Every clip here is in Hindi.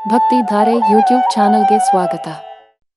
ಭಕ್ತಿಧಾರೆ ಯೂಟ್ಯೂಬ್ ಚಾನಲ್ಗೆ ಸ್ವಾಗತ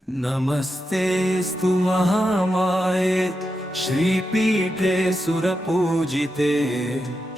नमस्तेऽस्तु महामाये श्रीपीठे सुरपूजिते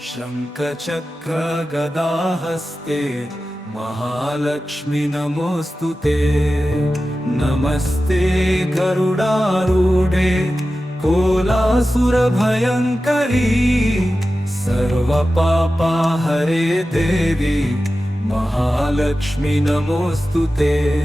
शङ्खचक्रगदाहस्ते महालक्ष्मि नमोऽस्तु ते नमस्ते गरुडारूढे कोलासुरभयङ्करी सर्वपापाहरे देवी महालक्ष्मि नमोऽस्तु ते।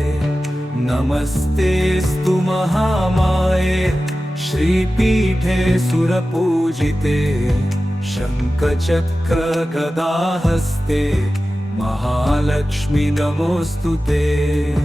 नमस्तेऽस्तु महामाये। श्रीपीठे सुरपूजिते। शङ्खचक्रगदाहस्ते महालक्ष्मि नमोऽस्तु ते।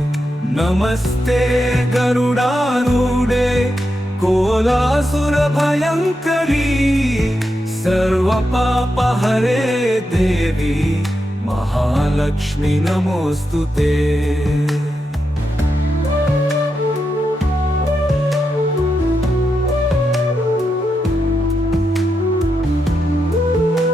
नमस्ते गरुडारूढे। कोलासुरभयङ्करी। सर्वपापहरे देवी महालक्ष्मि नमोऽस्तु ते।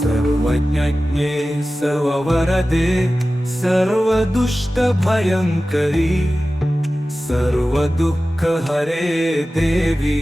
सर्वज्ञे सर्ववरदे सर्वदुष्टभयङ्करी सर्वदुःखहरे देवी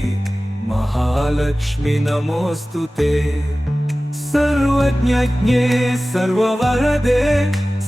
महालक्ष्मि नमोऽस्तु ते। सर्वज्ञे सर्ववरदे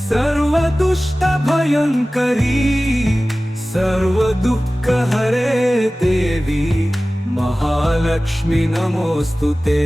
सर्वदुष्टभयङ्करी सर्वदुःखहरे देवी महालक्ष्मि नमोऽस्तु ते।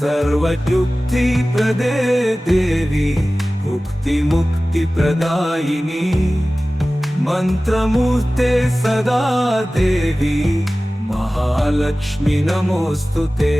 सर्वयुक्तिप्रदे देवी मुक्तिमुक्तिप्रदायिनी मन्त्रमूर्ते सदा देवी మహాలక్ష్మి నమోస్తుతే.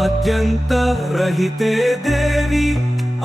అత్యంత రహితే దేవి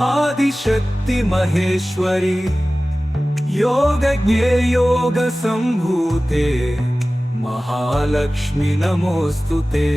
ఆదిశక్తి మహేశ్వరి యోగ జ్ఞేయోగ సంభూతే. महालक्ष्मि नमोऽस्तु ते।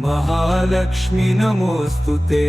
महालक्ष्मि नमोऽस्तु ते।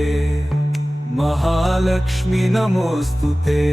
महालक्ष्मि नमोऽस्तु ते।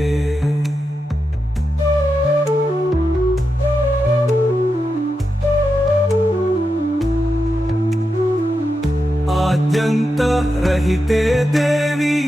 आद्यन्तरहिते देवी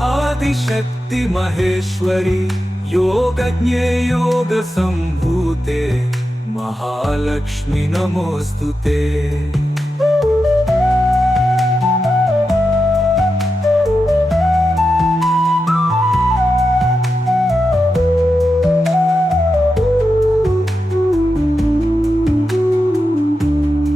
आदिशक्ति महेश्वरी योगज्ञे योगसम्भूते महालक्ष्मि नमोऽस्तु ते।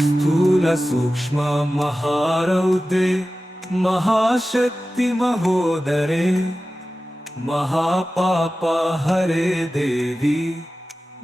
स्थूलसूक्ष्म महारौदे महाशक्ति महोदरे महापापा हरे देवी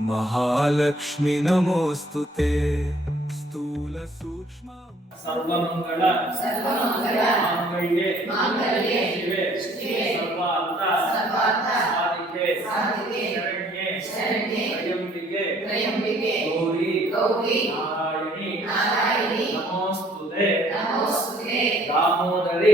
ಮಹಾಲಕ್ಷ್ಮಿ ನಮೋಸ್ತುತೆ ಸ್ಥೂಲ ಸೂಕ್ಷ್ಮ. ಸರ್ವಮಂಗಳ. ಮಾಂಗಲ್ಯೆ. ಶಿವೆ. ಸರ್ವಾರ್ಥ. ಸಾಧಿಕೆ. ಶರಣ್ಯೆ. ತ್ರಯಂಬಿಕೆ. ಗೌರಿ. ನಾರಾಯಣಿ.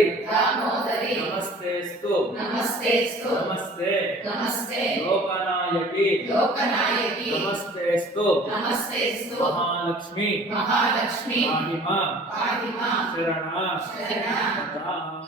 दामोदरी दामोदरी नमस्ते स्तु। नमस्ते। नमस्ते। लोकनायकी। लोकनायकी। नमस्ते स्तु। नमस्ते स्तु। महालक्ष्मी। महालक्ष्मी। पादिमा पादिमा शरणा। शरणा।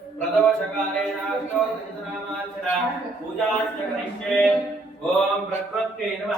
प्रथमशकालेन अष्टोत्तरनामाचरा पूजाश्च करिष्ये ఓం ప్రకృత్యై నమ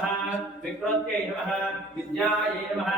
వికృత్యై నమ విద్యాయై నమ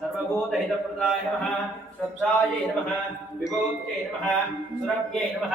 సర్వభూతహితప్రదాయ నమ శ్రద్ధాయై నమ విభూత్యై నమ సురభ్యై నమ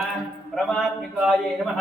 ప్రమాత్మికాయై నమ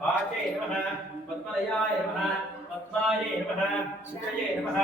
వాచే నమ పద్మలయాయ నమ పద్మాయే నమ శివయే నమ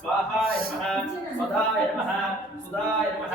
స్వాహాయ నమ స్వధాయ నమ సుధాయ నమ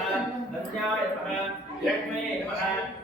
ధన్యాయ నమ हिरण्मये नमः,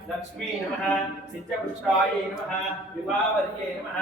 लक्ष्मी नमः सिद्धपुष्टायै नमः विभावर्ये नमः,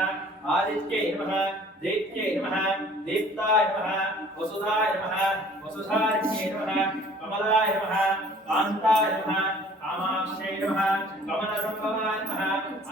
आदित्ये नमः दैत्ये नमः दीप्ताय नमः, वसुधाय नमः, वसुधारिण्ये नमः, कमलाय नमः, कान्ताय नमः कामाक्षे नमः, कमलसम्भवाय नमः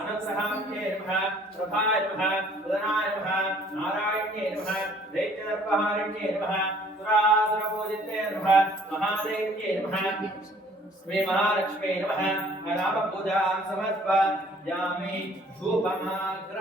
अनुग्रहाख्ये नमः, प्रभाय नमः, उदनाय नमः, नारायण्ये नमः, दैत्यदर्पहारिण्ये नमः सुरासुरपूजिते नमः, महादेव्ये नमः। श्री महालक्ष्मी नमः। नाम पूजां समर्पयामि। धूपमाग्रापयामि।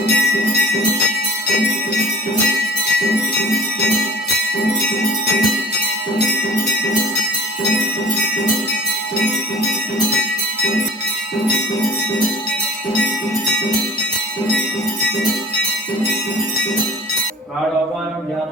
प्राणोपानं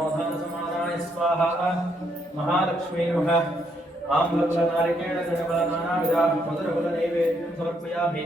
ज्ञानोधानसमानाय स्वाहा। महालक्ष्मी नमः। आम्लफलनारिकेण जनफलनानाविधा मधुरफलनैवेद्यं समर्पयामि।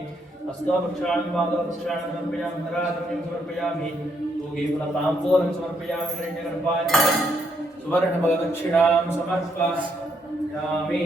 हस्तोपक्षाणं पादोपक्षाणं समर्पयामि धराधम्यं समर्पयामि। पूगीफलताम्बूलं समर्पयामि हिरण्यगर्भाय सुवर्णफलदक्षिणां समर्पयामि।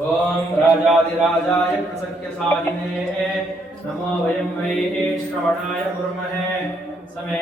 ॐ राजाधिराजाय प्रसक्यसाहिने नमो वयं वै श्रवणाय कुर्महे। समे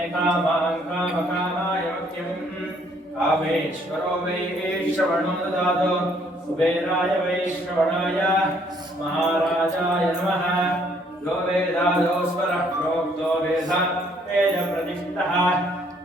कामकामाय कामेश्वरो वै श्रवणो ददातु कुबेराय वै श्रवणाय महाराजाय नमः। यो वेदादोस्वरः प्रोक्तो वेद। तेजप्रतिष्ठः।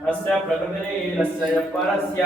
तस्य प्रकृतिलीलस्य परस्य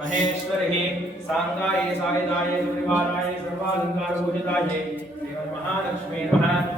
महेश्वरिः। साङ्गायै, सायुधायै सुपरिवारायै सर्वालङ्कारपूजितायै श्रीमन्महालक्ष्मी नमः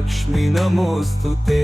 ಲಕ್ಷ್ಮಿ ನಮೋಸ್ತುತೆ.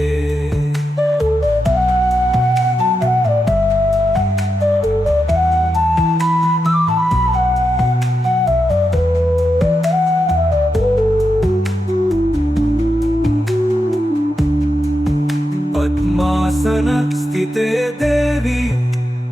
ಪದ್ಮಾಸನ ಸ್ಥಿತೆ ದೇವಿ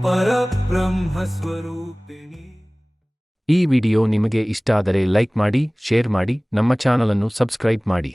ಪರಬ್ರಹ್ಮ ಸ್ವರೂಪಿಣಿ ಈ ವಿಡಿಯೋ ನಿಮಗೆ ಇಷ್ಟ ಆದರೆ ಲೈಕ್ ಮಾಡಿ, ಶೇರ್ ಮಾಡಿ, ನಮ್ಮ ಚಾನಲನ್ನು ಸಬ್ಸ್ಕ್ರೈಬ್ ಮಾಡಿ.